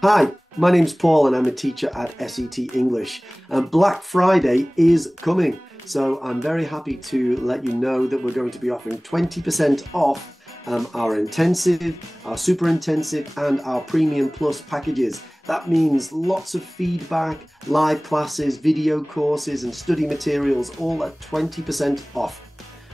Hi, my name's Paul and I'm a teacher at SET English. And Black Friday is coming. So I'm very happy to let you know that we're going to be offering 20% off um, our intensive, our super intensive, and our premium plus packages. That means lots of feedback, live classes, video courses, and study materials all at 20% off.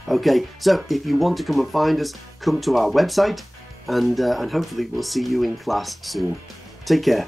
Okay, so if you want to come and find us, come to our website and, uh, and hopefully we'll see you in class soon. Take care.